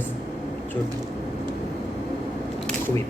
สชุดโควิด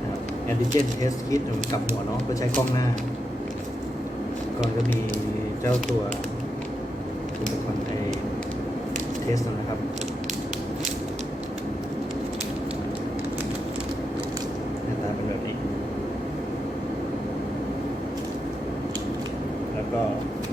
นะครับแอนติเจนเทสคิดกับหัวเนาะก็ใช้กล้องหน้า ก่อนก็มีเจ้าตัวอุปกรณ์ไอเทสนะครับหน้าตาเป็นแบบนี้ แล้วก็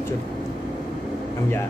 ชุดน้ำยา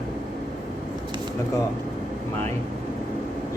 แล้วก็ไม้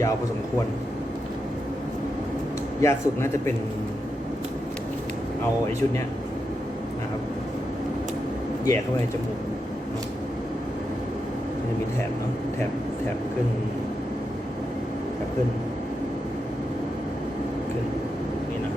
ยาวพอสมควร ยากสุดน่าจะเป็น เอาไอ้ชุดเนี้ยนะครับแย่เข้าไปในจมูกมันจะมีแถบเนาะแถบแถบขึ้นแถบขึ้น ขึ้นนี่นะ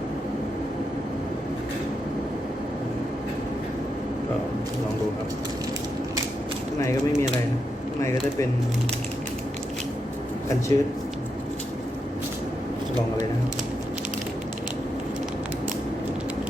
ก็ลองดูครับข้างในก็ไม่มีอะไรนะข้างในก็จะเป็นกันชื้น ลองกันเลยนะครับ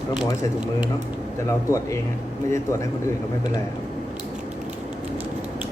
ก็บอกให้ใส่ถุงมือเนาะแต่เราตรวจเองไม่ได้ตรวจให้คนอื่นก็ไม่เป็นไรครับ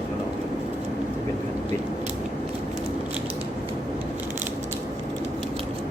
มาลองจะเป็นแผ่นปิด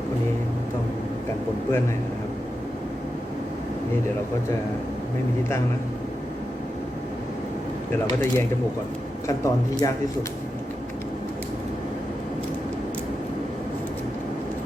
วันนี้ต้องการปนเปื้อนหน่อยนะครับ นี่เดี๋ยวเราก็จะไม่มีที่ตั้งนะ เดี๋ยวเราก็จะแยงจมูกก่อนขั้นตอนที่ยากที่สุด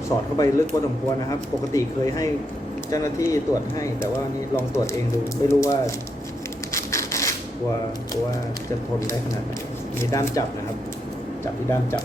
สอดเข้าไปลึกพอสมควรนะครับ ปกติเคยให้เจ้าหน้าที่ตรวจให้ แต่ว่านี่ลองตรวจเองดู ไม่รู้ว่ากลัวกลัวว่าจะทนได้ขนาดไหนมีด้ามจับนะครับ จับที่ด้ามจับ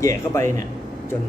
แหย่เข้าไปเนี่ย จน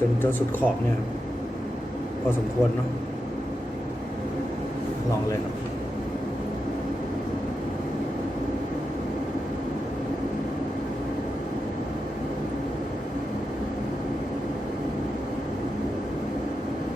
จนจนสุดขอบเนี่ยครับพอสมควรเนาะลองเลยครับ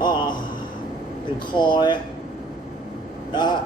อ่าถึงคอเลยนะฮะ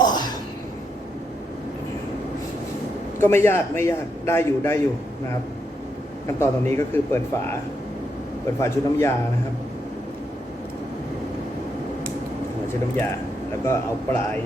อ่าก็ไม่ยากไม่ยากได้อยู่ได้อยู่นะครับขั้นตอนตรงนี้ก็คือเปิดฝา เปิดฝาชุดน้ำยานะครับเปิดชุดน้ำยา แล้วก็เอาปลาย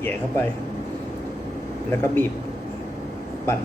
แหย่เข้าไป แล้วก็บีบ ปั่น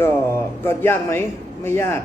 ก็ก็ยากไหม ไม่ยาก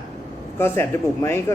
ก็แสบจมูกไหมก็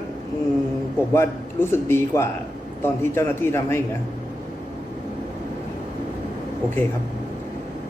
ผมว่ารู้สึกดีกว่า ตอนที่เจ้าหน้าที่ทำให้อีกนะ โอเคครับ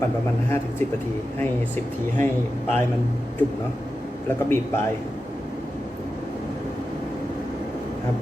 ปั่นประมาณห้าถึงสิบนาที ให้สิบทีให้ปลายมันจุ่มเนาะแล้วก็บีบปลายครับ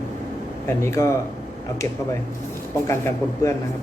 แผ่นนี้ก็เอาเก็บเข้าไป ป้องกันการปนเปื้อนนะครับ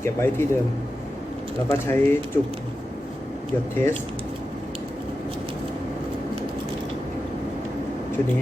เก็บไว้ที่เดิม แล้วก็ใช้จุก หยดเทสชุดนี้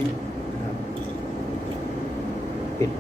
นะครับ ปิด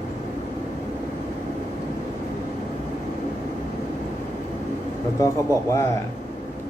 แล้วก็เขาบอกว่า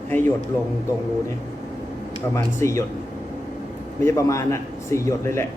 ให้หยดลงตรงรูนี้ ประมาณสี่หยด ไม่ใช่ประมาณน่ะสี่หยดเลยแหละ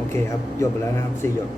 โอ เคครับ หยดไปแล้วนะครับสี่หยด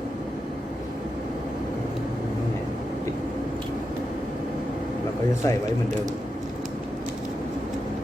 เราก็จะใส่ไว้เหมือนเดิม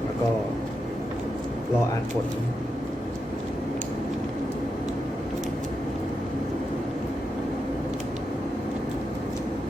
แล้วก็รออ่านผล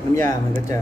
น้ำยามันก็จะ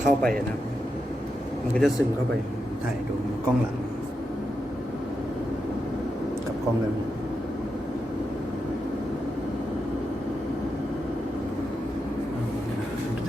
เข้าไปนะครับ มันก็จะซึมเข้าไปถ่ายดูกล้องหลัง กับกล้องเดิม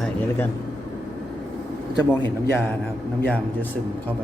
ถ่ายอย่างนี้แล้วกัน จะมองเห็นน้ำยานะครับ น้ำยามันจะซึมเข้าไป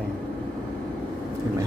เห็นไหม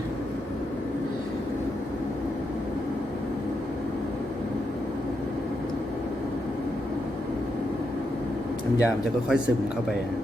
น้ำยามันจะค่อยๆซึมเข้าไปนะ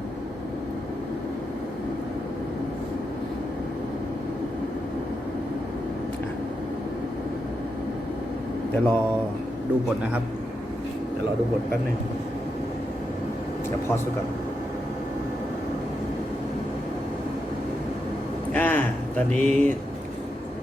อะเดี๋ยวรอดูผลนะครับ เดี๋ยวรอดูผลแป๊บหนึ่ง เดี๋ยวพอสไว้ก่อนอ่า ตอนนี้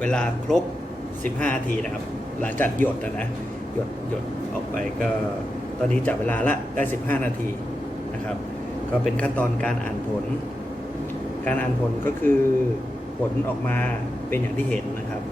เวลาครบ 15 นาทีนะครับ หลังจากหยดนะนะ หยดหยดออกไปก็ ตอนนี้จับเวลาละได้ 15 นาทีนะครับ ก็เป็นขั้นตอนการอ่านผล การอ่านผลก็คือผลออกมาเป็นอย่างที่เห็นนะครับ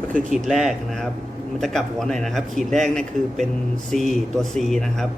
ก็คือขีดแรกนะครับ มันจะกลับหัวหน่อยนะครับ ขีดแรกเนี่คือเป็น C ตัว C นะครับ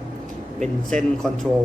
เป็นเส้นคอนโทรล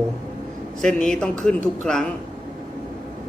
เส้นนี้ต้องขึ้นทุกครั้ง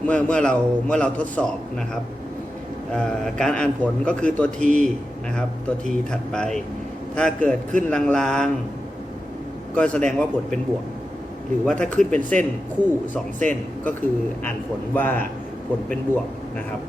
เมื่อเมื่อเราเมื่อเราทดสอบนะครับการอ่านผลก็คือตัว T นะครับตัว T ถัดไป ถ้าเกิดขึ้นลางๆ ก็แสดงว่าผลเป็นบวก หรือว่าถ้าขึ้นเป็นเส้นคู่สองเส้นก็คืออ่านผลว่าผลเป็นบวกนะครับ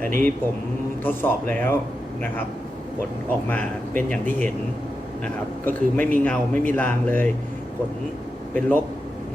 อันนี้ผมทดสอบแล้วนะครับ ผลออกมาเป็นอย่างที่เห็นนะครับ ก็คือไม่มีเงาไม่มีรางเลย ลเป็นลบ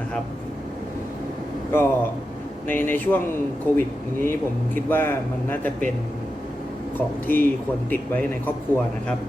นะครับ ก็ในในช่วงโควิดนี้ผมคิดว่ามันน่าจะเป็นของที่ควรติดไว้ในครอบครัวนะครับ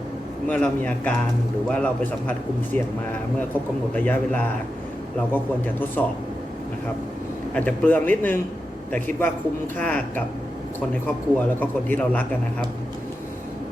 เมื่อเรามีอาการหรือว่าเราไปสัมผัสกลุ่มเสี่ยงมา เมื่อครบกำหนดระยะเวลา เราก็ควรจะทดสอบนะครับ อาจจะเปลืองนิดนึง แต่คิดว่าคุ้มค่ากับคนในครอบครัวแล้วก็คนที่เรารักกันนะครับ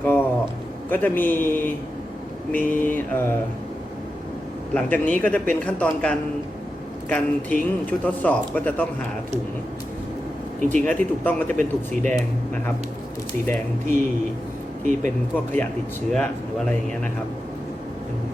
ก็ก็จะมีมีเอ่อ หลังจากนี้ก็จะเป็นขั้นตอนการการทิ้งชุดทดสอบก็จะต้องหาถุง จริงๆ แล้วที่ถูกต้องก็จะเป็นถุงสีแดงนะครับถุงสีแดงที่ที่เป็นพวกขยะติดเชื้อหรืออะไรอย่างเงี้ยนะครับ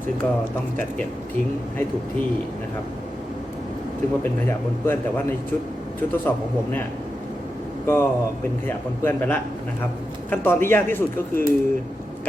ซึ่งก็ต้องจัดเก็บทิ้งให้ถูกที่นะครับ ซึ่งว่าเป็นขยะปนเปื้อนแต่ว่าในชุดชุดทดสอบของผมเนี่ยก็เป็นขยะปนเปื้อนไปละนะครับ ขั้นตอนที่ยากที่สุดก็คือ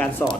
การสอด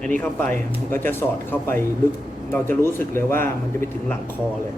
อันนี้เข้าไปมันก็จะสอดเข้าไปลึก เราจะรู้สึกเลยว่ามันจะไปถึงหลังคอเลย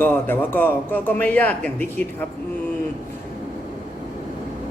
ก็แต่ว่าก็ก็ก็ไม่ยากอย่างที่คิดครับ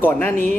ก่อนหน้านี้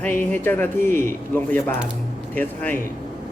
ให้ให้เจ้าหน้าที่โรงพยาบาลเทสให้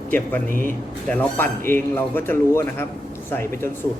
เจ็บกว่านี้ แต่เราปั่นเองเราก็จะรู้นะครับ ใส่ไปจนสุด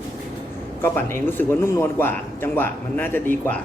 ก็ปั่นเองรู้สึกว่านุ่มนวลกว่า จังหวะมันน่าจะดีกว่า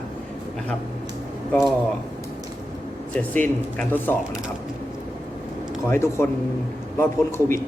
นะครับ ก็เสร็จสิ้นการทดสอบนะครับ ขอให้ทุกคนรอดพ้นโควิด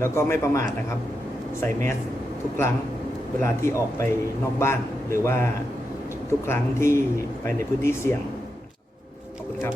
แล้วก็ไม่ประมาทนะครับ ใส่แมสทุกครั้งเวลาที่ออกไปนอกบ้าน หรือว่าทุกครั้งที่ไปในพื้นที่เสี่ยง ขอบคุณครับ